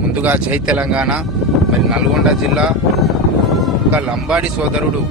ముందుగా జై తెలంగాణ. మరి నల్గొండ జిల్లా ఒక లంబాడి సోదరుడు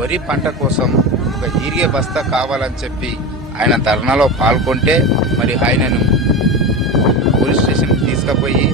వరి పంట కోసం ఒక ఈరిగే బస్తా కావాలని చెప్పి ఆయన ధర్నాలో పాల్గొంటే మరి ఆయనను పోలీస్ స్టేషన్కి తీసుకుపోయి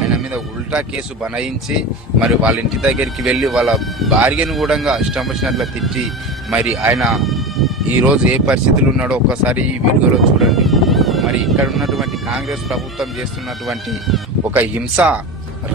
ఆయన మీద ఉల్టా కేసు బనాయించి మరి వాళ్ళ ఇంటి దగ్గరికి వెళ్ళి వాళ్ళ భార్యను కూడా ఇష్టం వచ్చినట్లు తిట్టి మరి ఆయన ఈరోజు ఏ పరిస్థితులు ఉన్నాడో ఒక్కసారి ఈ వీడియోలో చూడండి. మరి ఇక్కడ ఉన్నటువంటి కాంగ్రెస్ ప్రభుత్వం చేస్తున్నటువంటి ఒక హింస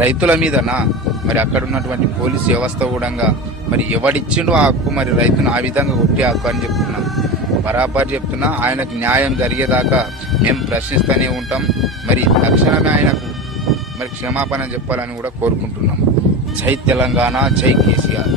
రైతుల మీదనా? మరి అక్కడ ఉన్నటువంటి పోలీస్ వ్యవస్థ కూడా మరి ఎవడిచ్చిండో ఆ హక్కు మరి రైతును ఆ విధంగా కొట్టే హక్కు అని చెప్తున్నాం. బరాబర్ చెప్తున్నా ఆయనకు న్యాయం జరిగేదాకా మేము ప్రశ్నిస్తూనే ఉంటాం. మరి తక్షణమే ఆయనకు మరి క్షమాపణ చెప్పాలని కూడా కోరుకుంటున్నాం. జై తెలంగాణ జై కేసీఆర్.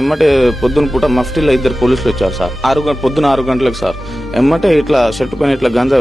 ఎమ్మటే పొద్దున పూట మఫ్టీలో ఇద్దరు పోలీసులు వచ్చారు సార్. ఆరు గంట పొద్దున ఆరు గంటలకు సార్. ఎమ్మటే ఇట్లా చెట్టుకొని పైన ఇట్లా గంజా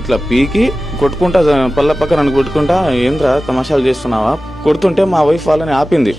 ఇట్లా పీకి కొట్టుకుంటా పళ్ళ పక్కన నన్ను కొట్టుకుంటా ఏంద్రా తమాషాలు చేస్తున్నావా? కొడుతుంటే మా వైఫ్ వాళ్ళని ఆపింది.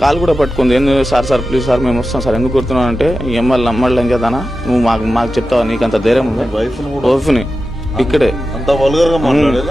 కాలు కూడా పట్టుకుంది. ఎందుకు సార్ సార్ ప్లీజ్ సార్ మేము వస్తాం సార్. ఎందుకు కొడుతున్నావు? అంటే ఎమ్మెల్యే అమ్మళ్ళు చేద్దానా నువ్వు మాకు మాకు చెప్తావా? నీకు అంత ధైర్యం ఉందా? వైఫ్ని ఇక్కడే.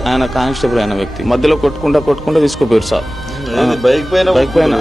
ఆయన కానిస్టేబుల్ అయిన వ్యక్తి. మధ్యలో కొట్టుకుంటా కొట్టుకుంటా తీసుకుపోయారు సార్. బైక్ పైన బైక్ పైన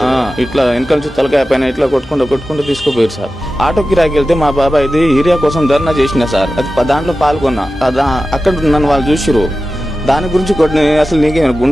ఇట్లా వెనకాల నుంచి తలకాయ పైన ఇట్లా కొట్టుకుంటూ కొట్టుకుంటూ తీసుకుపోయారు సార్. ఆటో కిరాకి వెళ్తే మా బాబాయ్ ఇది ఏరియా కోసం ధర్నా చేసిన సార్. అది దాంట్లో పాల్గొన్నా. అక్కడ నన్ను వాళ్ళు చూసిరు దాని గురించి కొన్ని అసలు నీకేమైనా గుంట